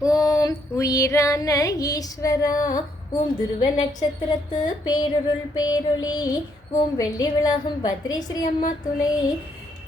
ஓம் உயிரான ஈஸ்வரா ஓம் துருவ நட்சத்திரத்து பேருருள் பேரொளி ஓம் வெள்ளி விளாகம் பத்ரேஸ்வரி அம்மா துணை.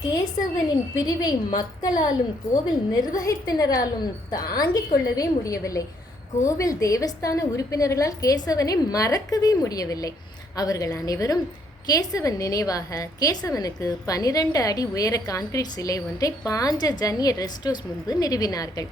கேசவனின் பிரிவை மக்களாலும் கோவில் நிர்வகித்தினராலும் தாங்கிக் கொள்ளவே முடியவில்லை. கோவில் தேவஸ்தான உறுப்பினர்களால் கேசவனை மறக்கவே முடியவில்லை. அவர்கள் அனைவரும் கேசவன் நினைவாக கேசவனுக்கு பனிரெண்டு அடி உயர கான்கிரீட் சிலை ஒன்றை பாஞ்சஜன்ய ரெஸ்ட் ரெஸ்டோஸ் முன்பு நிறுவினார்கள்.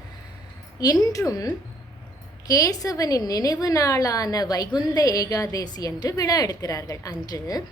இன்றும் கேசவனின் நினைவு நாளான வைகுந்த ஏகாதேசி என்று விழா எடுக்கிறார்கள். அன்று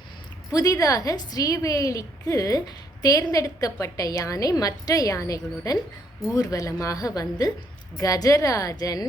புதிதாக ஸ்ரீவேலிக்கு தேர்ந்தெடுக்கப்பட்ட யானை மற்ற யானைகளுடன் ஊர்வலமாக வந்து கஜராஜன்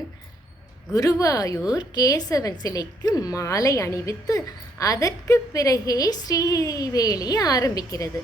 குருவாயூர் கேசவன் சிலைக்கு மாலை அணிவித்து அதற்கு பிறகே ஸ்ரீவேலி ஆரம்பிக்கிறது.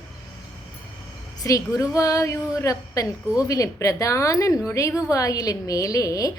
ஸ்ரீ குருவாயூரப்பன் கோவிலின் பிரதான நுழைவு வாயிலின் மேலே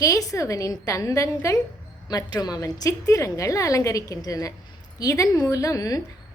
கேசவனின் தந்தங்கள் மற்றும் அவன் சித்திரங்கள் அலங்கரிக்கின்றன. இதன் மூலம்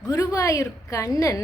குருவாயூர் கண்ணன்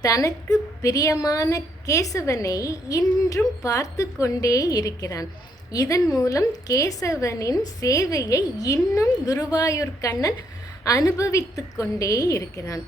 தனக்கு பிரியமான கேசவனை இன்றும் பார்த்து கொண்டே இருக்கிறான். இதன் மூலம் கேசவனின் சேவையை இன்னும் குருவாயூர் கண்ணன் அனுபவித்து கொண்டே இருக்கிறான்.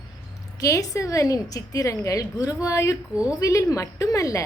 கேசவனின் சித்திரங்கள் குருவாயூர் கோவிலில் மட்டுமல்ல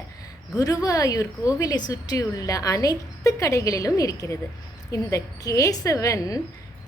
குருவாயூர் கோவிலை சுற்றியுள்ள அனைத்து கடைகளிலும் இருக்கிறது. இந்த கேசவன்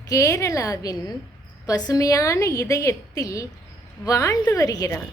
கேரளாவின் பசுமையான இதயத்தில் வாழ்ந்து வருகிறான்.